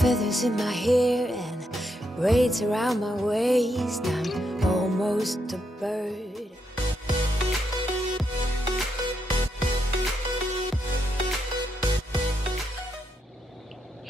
feathers in my hair and braids around my waist. I'm almost a bird.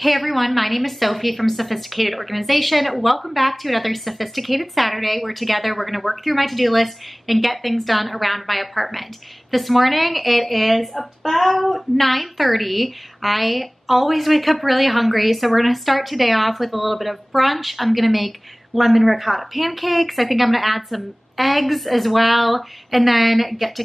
Hey everyone, my name is Sophie from Sophisticated Organization. Welcome back to another Sophisticated Saturday where together we're gonna work through my to-do list and get things done around my apartment. This morning it is about 9.30. I always wake up really hungry, so we're gonna start today off with a little bit of brunch. I'm gonna make lemon ricotta pancakes. I think I'm gonna add some eggs as well, and then get to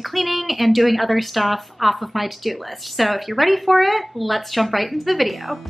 cleaning and doing other stuff off of my to-do list. So if you're ready for it, let's jump right into the video.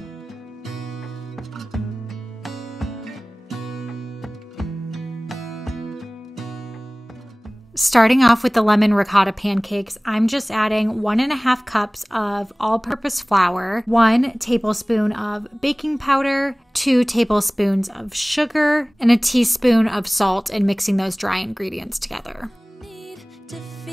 Starting off with the lemon ricotta pancakes, I'm just adding one and a half cups of all purpose flour, one tablespoon of baking powder, two tablespoons of sugar, and a teaspoon of salt, and mixing those dry ingredients together.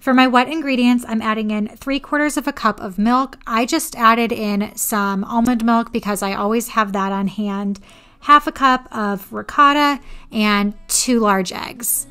For my wet ingredients, I'm adding in three quarters of a cup of milk. I just added in some almond milk because I always have that on hand, half a cup of ricotta, and two large eggs.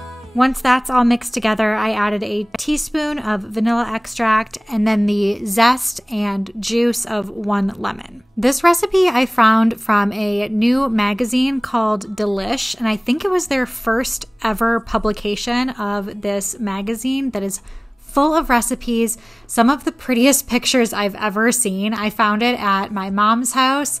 Once that's all mixed together, I added a teaspoon of vanilla extract and then the zest and juice of one lemon. This recipe I found from a new magazine called Delish, and I think it was their first ever publication of this magazine that is full of recipes, some of the prettiest pictures I've ever seen. I found it at my mom's house.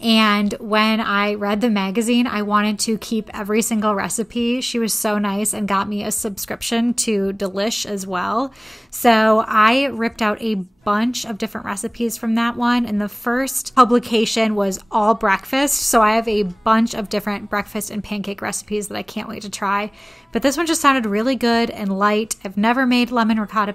And when I read the magazine, I wanted to keep every single recipe. She was so nice and got me a subscription to Delish as well. So I ripped out a bunch of different recipes from that one. And the first publication was all breakfast. So I have a bunch of different breakfast and pancake recipes that I can't wait to try. But this one just sounded really good and light. I've never made lemon ricotta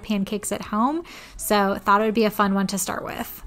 pancakes at home, so thought it would be a fun one to start with.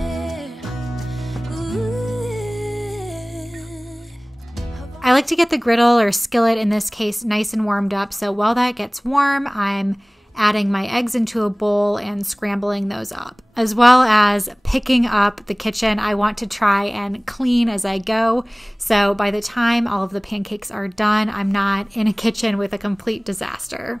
I like to get the griddle or skillet in this case nice and warmed up. So while that gets warm, I'm adding my eggs into a bowl and scrambling those up, as well as picking up the kitchen. I want to try and clean as I go. So by the time all of the pancakes are done, I'm not in a kitchen with a complete disaster.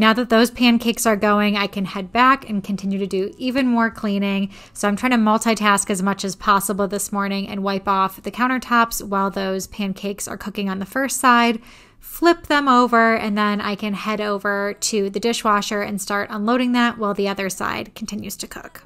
Now that those pancakes are going, I can head back and continue to do even more cleaning. So I'm trying to multitask as much as possible this morning and wipe off the countertops while those pancakes are cooking on the first side, flip them over, and then I can head over to the dishwasher and start unloading that while the other side continues to cook.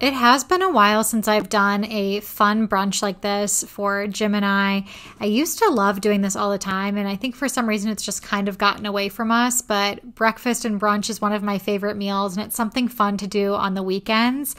It has been a while since I've done a fun brunch like this for Jim and I. I used to love doing this all the time, and I think for some reason it's just kind of gotten away from us. But breakfast and brunch is one of my favorite meals, and it's something fun to do on the weekends.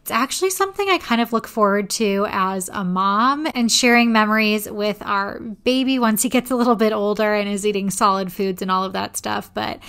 It's actually something I kind of look forward to as a mom and sharing memories with our baby once he gets a little bit older and is eating solid foods and all of that stuff. But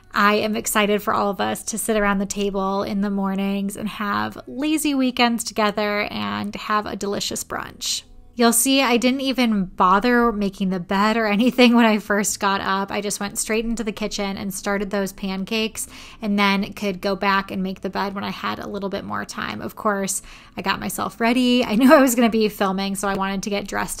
I am excited for all of us to sit around the table in the mornings and have lazy weekends together and have a delicious brunch. You'll see I didn't even bother making the bed or anything when I first got up. I just went straight into the kitchen and started those pancakes and then could go back and make the bed when I had a little bit more time. Of course, I got myself ready. I knew I was going to be filming, so I wanted to get dressed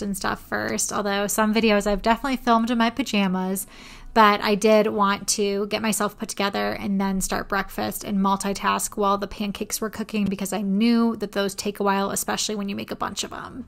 and stuff first. Although some videos I've definitely filmed in my pajamas but I did want to get myself put together and then start breakfast and multitask while the pancakes were cooking because I knew that those take a while, especially when you make a bunch of them.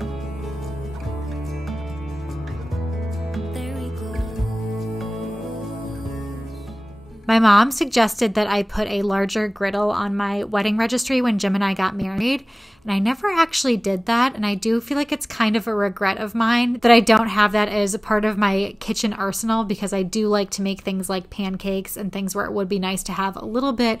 My mom suggested that I put a larger griddle on my wedding registry when Jim and I got married, and I never actually did that. And I do feel like it's kind of a regret of mine that I don't have that as a part of my kitchen arsenal because I do like to make things like pancakes and things where it would be nice to have a little bit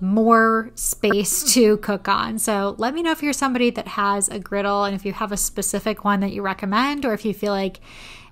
more space to cook on. So let me know if you're somebody that has a griddle and if you have a specific one that you recommend, or if you feel like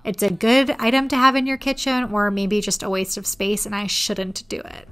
it's a good item to have in your kitchen, or maybe just a waste of space and I shouldn't do it.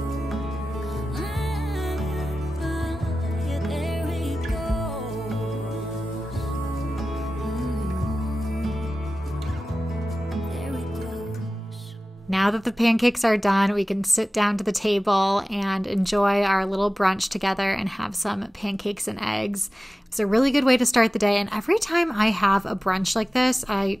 Now that the pancakes are done, we can sit down to the table and enjoy our little brunch together and have some pancakes and eggs. It's a really good way to start the day. And every time I have a brunch like this, I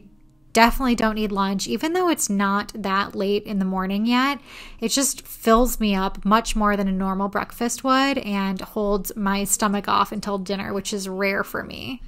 definitely don't need lunch, even though it's not that late in the morning yet. It just fills me up much more than a normal breakfast would and holds my stomach off until dinner, which is rare for me.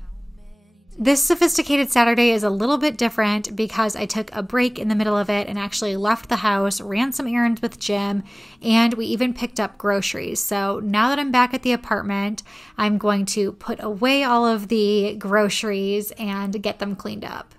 This sophisticated Saturday is a little bit different because I took a break in the middle of it and actually left the house, ran some errands with Jim, and we even picked up groceries. So now that I'm back at the apartment, I'm going to put away all of the groceries and get them cleaned up.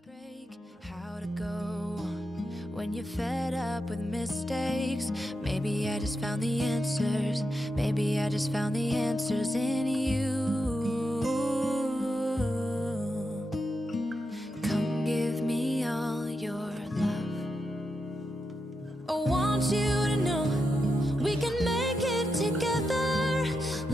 When you're fed up with mistakes, maybe I just found the answers. Maybe I just found the answers in you.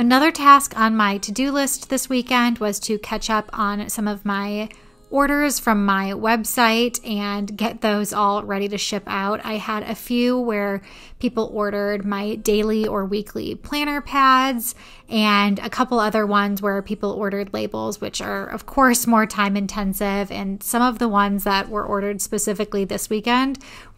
Another task on my to do list this weekend was to catch up on some of my orders from my website and get those all ready to ship out. I had a few where people ordered my daily or weekly planner pads, and a couple other ones where people ordered labels, which are, of course, more time intensive. And some of the ones that were ordered specifically this weekend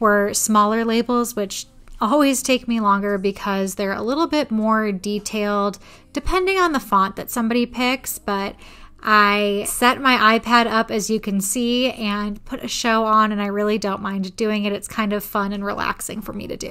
were smaller labels, which always take me longer because they're a little bit more detailed depending on the font that somebody picks, but I set my iPad up as you can see and put a show on and I really don't mind doing it. It's kind of fun and relaxing for me to do.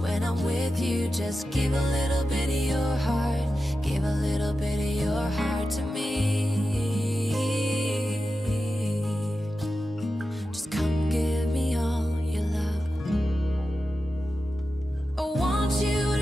When I'm with you just give a little bit of your heart Give a little bit of your heart to me we can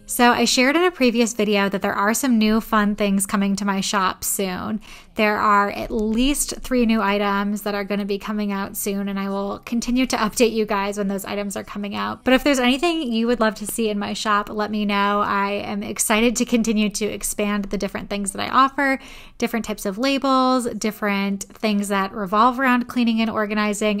So, I shared in a previous video that there are some new fun things coming to my shop soon. There are at least three new items that are going to be coming out soon, and I will continue to update you guys when those items are coming out. But if there's anything you would love to see in my shop, let me know. I am excited to continue to expand the different things that I offer, different types of labels, different things that revolve around cleaning and organizing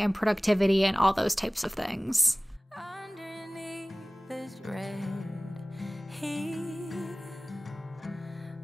and productivity, and all those types of things.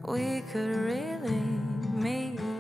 We could really meet.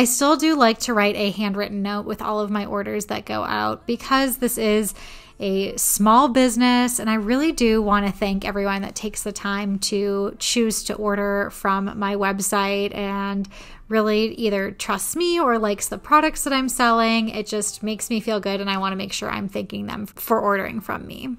I still do like to write a handwritten note with all of my orders that go out because this is a small business and I really do want to thank everyone that takes the time to choose to order from my website and really either trusts me or likes the products that I'm selling. It just makes me feel good and I want to make sure I'm thanking them for ordering from me.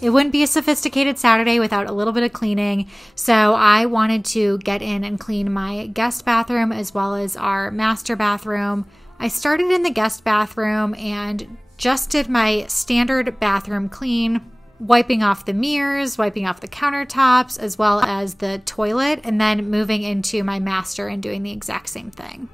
It wouldn't be a sophisticated Saturday without a little bit of cleaning. So I wanted to get in and clean my guest bathroom as well as our master bathroom. I started in the guest bathroom and just did my standard bathroom clean, wiping off the mirrors, wiping off the countertops, as well as the toilet, and then moving into my master and doing the exact same thing.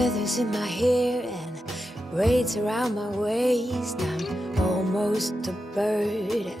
Feathers in my hair and braids around my waist. I'm almost a bird.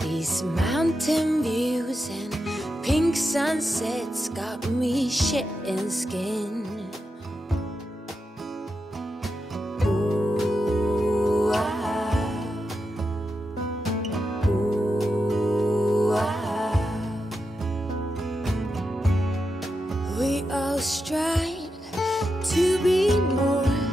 These mountain views and pink sunsets got me shitting skin.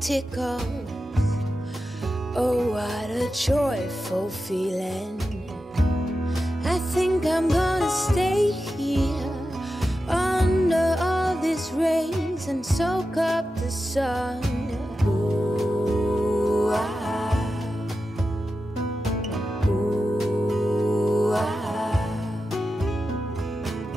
Tickles. Oh, what a joyful feeling. I think I'm gonna stay here under all these rays and soak up the sun.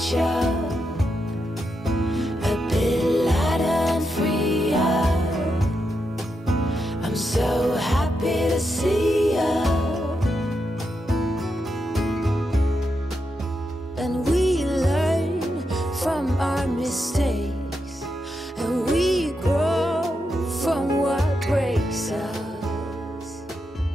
I'll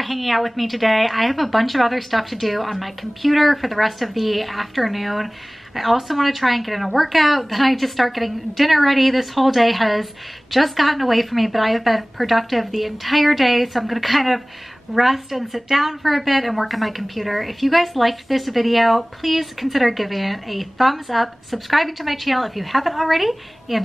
for hanging out with me today. I have a bunch of other stuff to do on my computer for the rest of the afternoon. I also want to try and get in a workout. Then I just start getting dinner ready. This whole day has just gotten away from me, but I have been productive the entire day. So I'm going to kind of rest and sit down for a bit and work on my computer. If you guys liked this video, please consider giving it a thumbs up, subscribing to my channel if you haven't already, and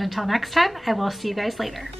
until next time, I will see you guys later.